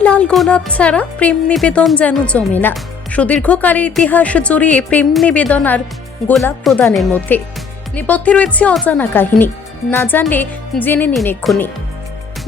লাল গোলাপ ছাড়া প্রেম নিবেদন যেন জমে না। সুদীর্ঘকালের ইতিহাস জড়িয়ে প্রেম নিবেদন আর গোলাপ প্রদানের মধ্যে নেপথ্যে রয়েছে অজানা কাহিনী। না জানলে জেনে নিন এক্ষুনি।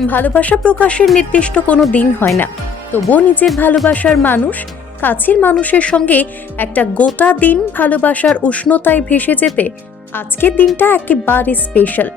ভালোবাসা প্রকাশের নির্দিষ্ট কোনো দিন হয় না। তবুও নিজের ভালোবাসার মানুষ, কাছের মানুষের সঙ্গে একটা গোটা দিন ভালোবাসার উষ্ণতায় ভেসে যেতে আজকের দিনটা একেবারে স্পেশাল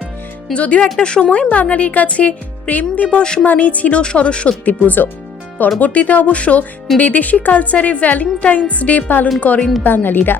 যদিও একটা সময় বাঙালির কাছে প্রেম দিবস মানেই ছিল সরস্বতী পুজো। পরবর্তীতে অবশ্য বিদেশি কালচারে ভ্যালেন্টাইন্স ডে পালন করেন বাঙালিরা।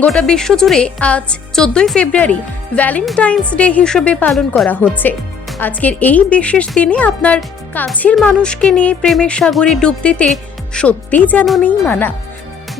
গোটা বিশ্বজুড়ে আজ চোদ্দই ফেব্রুয়ারি ভ্যালেন্টাইন্স ডে হিসেবে পালন করা হচ্ছে। আজকের এই বিশেষ দিনে আপনার কাছের মানুষকে নিয়ে প্রেমের সাগরে ডুব দিতে সত্যিই যেন নেই মানা।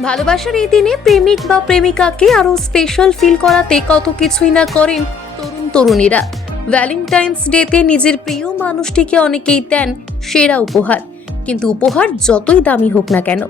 ভালোবাসার এই দিনে প্রেমিক বা প্রেমিকাকে আরও স্পেশাল ফিল করাতে কত কিছুই না করেন তরুণ তরুণীরা। ভ্যালেন্টাইন্স ডেতে নিজের প্রিয় মানুষটিকে অনেকেই দেন সেরা উপহার। কিন্তু উপহার যতই দামি হোক না কেন,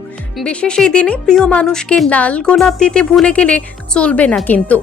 বিশেষ এই দিনে প্রিয় মানুষকে লাল গোলাপ দিতে ভুলে গেলে চলবে না কিন্তু।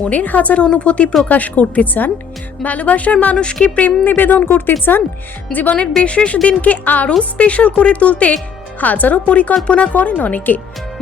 মনের হাজার অনুভূতি প্রকাশ করতে চান, ভালোবাসার মানুষকে প্রেম নিবেদন করতে চান, জীবনের বিশেষ দিনকে আরও স্পেশাল করে তুলতে হাজারো পরিকল্পনা করেন অনেকে।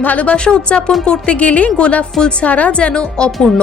ভালোবাসা উদযাপন করতে গেলে গোলাপ ফুল ছাড়া যেন অপূর্ণ।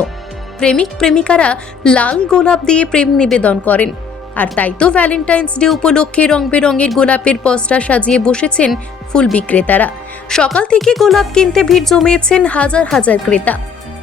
প্রেমিক প্রেমিকারা লাল গোলাপ দিয়ে প্রেম নিবেদন করেন। আর তাই তো ভ্যালেন্টাইন্স ডে উপলক্ষে রং বেরঙের গোলাপের পসরা সাজিয়ে বসেছেন ফুল বিক্রেতারা। সকাল থেকে গোলাপ কিনতে ভিড় জমিয়েছেন হাজার হাজার ক্রেতা।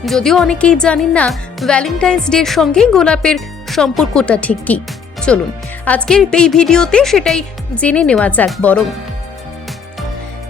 যদিও অনেকেই জানেন না ভ্যালেন্টাইন্স ডের সঙ্গে গোলাপের সম্পর্কটা ঠিক কি। চলুন, আজকের এই ভিডিওতে সেটাই জেনে নেওয়া যাক বরং।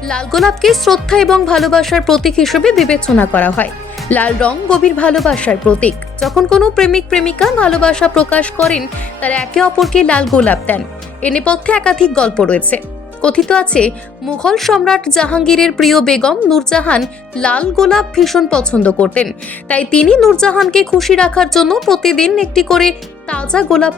লাল গোলাপকে শ্রদ্ধা এবং ভালোবাসার প্রতীক হিসেবে বিবেচনা করা হয়। লাল রং গভীর ভালোবাসার প্রতীক। যখন কোনো প্রেমিক প্রেমিকা ভালোবাসা প্রকাশ করেন, তারা একে অপরকে লাল গোলাপ দেন। এ নেপথ্যে একাধিক গল্প রয়েছে। কথিত আছে, মুঘল সম্রাট জাহাঙ্গীরের প্রিয় বেগম নূরজাহান লাল গোলাপ ভীষণ পছন্দ করতেন। তাই তিনি নূরজাহানকে খুশি রাখার জন্য প্রতিদিন একটি করে তাজা গোলাপ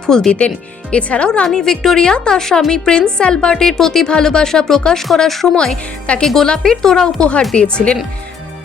ফুল দিতেন। এছাড়াও রানী ভিক্টোরিয়া, তার স্বামী প্রিন্স অ্যালবার্টের প্রতি ভালোবাসা প্রকাশ করার সময় তাকে গোলাপের তোড়া উপহার দিয়েছিলেন।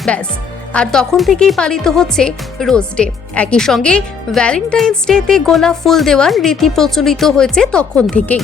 ব্যাস। আর তখন থেকেই পালিত হচ্ছে রোজ ডে। একই সঙ্গে ভ্যালেন্টাইন্স ডেতে গোলাপ ফুল দেওয়ার রীতি প্রচলিত হয়েছে তখন থেকেই।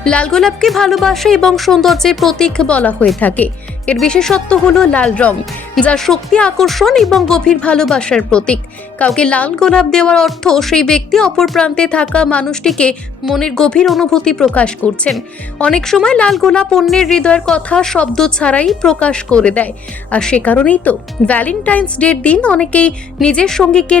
লাল গোলাপকে ভালোবাসা এবং সৌন্দর্যের প্রতীক বলা হয়ে থাকে। এর বিশেষত্ব হলো লাল রং, যা শক্তি, আকর্ষণ এবং গভীর ভালোবাসার প্রতীক। কাউকে লাল গোলাপ দেওয়ার অর্থ সেই ব্যক্তি অপর প্রান্তে থাকা মানুষটিকে মনের গভীর অনুভূতি প্রকাশ করছেন। অনেক সময় লাল গোলাপ অন্যের হৃদয়ের কথা, শব্দ ছাড়াই প্রকাশ করে দেয়। আর সে কারণেই তো ভ্যালেন্টাইন্স ডের দিন অনেকেই নিজের সঙ্গীকে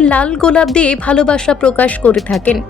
লাল গোলাপ দিয়ে ভালোবাসা প্রকাশ করে থাকেন।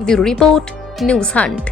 Bureau report, news hunt.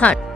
Hunt.